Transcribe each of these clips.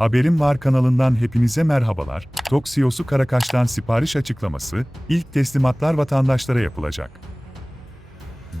Haberim Var kanalından hepinize merhabalar. TOK CEO'su Karakaş'tan sipariş açıklaması, ilk teslimatlar vatandaşlara yapılacak.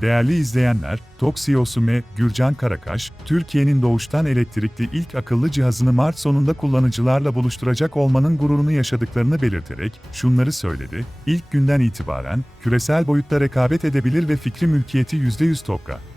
Değerli izleyenler, TOK CEO'su M. Gürcan Karakaş, Türkiye'nin doğuştan elektrikli ilk akıllı cihazını Mart sonunda kullanıcılarla buluşturacak olmanın gururunu yaşadıklarını belirterek şunları söyledi, İlk günden itibaren, küresel boyutta rekabet edebilir ve fikri mülkiyeti %100 TOK'a.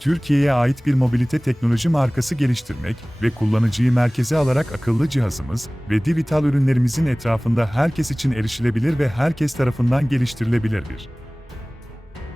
Türkiye'ye ait bir mobilite teknoloji markası geliştirmek ve kullanıcıyı merkeze alarak akıllı cihazımız ve dijital ürünlerimizin etrafında herkes için erişilebilir ve herkes tarafından geliştirilebilir bir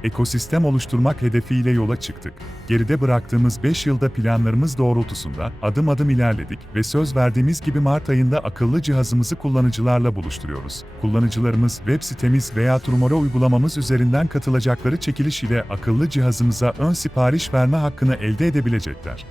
ekosistem oluşturmak hedefiyle yola çıktık. Geride bıraktığımız 5 yılda planlarımız doğrultusunda adım adım ilerledik ve söz verdiğimiz gibi Mart ayında akıllı cihazımızı kullanıcılarla buluşturuyoruz. Kullanıcılarımız web sitemiz veya Trumora uygulamamız üzerinden katılacakları çekiliş ile akıllı cihazımıza ön sipariş verme hakkını elde edebilecekler.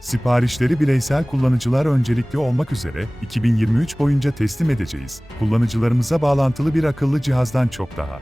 Siparişleri bireysel kullanıcılar öncelikli olmak üzere 2023 boyunca teslim edeceğiz. Kullanıcılarımıza bağlantılı bir akıllı cihazdan çok daha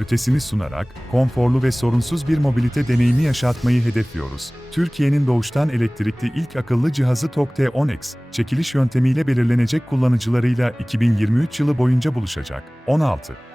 ötesini sunarak, konforlu ve sorunsuz bir mobilite deneyimi yaşatmayı hedefliyoruz. Türkiye'nin doğuştan elektrikli ilk akıllı cihazı TOG T10X, çekiliş yöntemiyle belirlenecek kullanıcılarıyla 2023 yılı boyunca buluşacak. 16.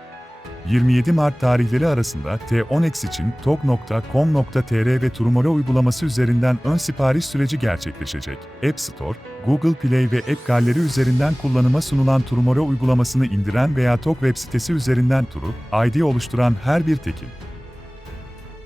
27 Mart tarihleri arasında T10X için tok.com.tr ve Trumora uygulaması üzerinden ön sipariş süreci gerçekleşecek. App Store, Google Play ve App Gallery üzerinden kullanıma sunulan Trumora uygulamasını indiren veya TOK web sitesi üzerinden Turu, ID oluşturan her bir tekil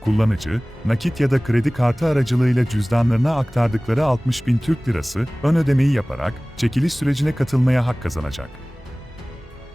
kullanıcı, nakit ya da kredi kartı aracılığıyla cüzdanlarına aktardıkları 60 bin Türk Lirası ön ödemeyi yaparak çekiliş sürecine katılmaya hak kazanacak.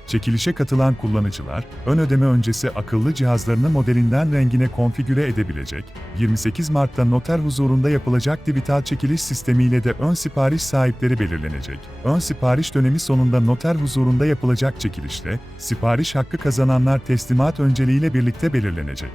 Çekilişe katılan kullanıcılar, ön ödeme öncesi akıllı cihazlarını modelinden rengine konfigüre edebilecek, 28 Mart'ta noter huzurunda yapılacak dijital çekiliş sistemiyle de ön sipariş sahipleri belirlenecek. Ön sipariş dönemi sonunda noter huzurunda yapılacak çekilişle, sipariş hakkı kazananlar teslimat önceliğiyle birlikte belirlenecek.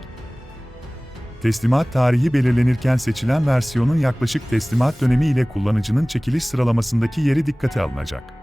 Teslimat tarihi belirlenirken seçilen versiyonun yaklaşık teslimat dönemi ile kullanıcının çekiliş sıralamasındaki yeri dikkate alınacak.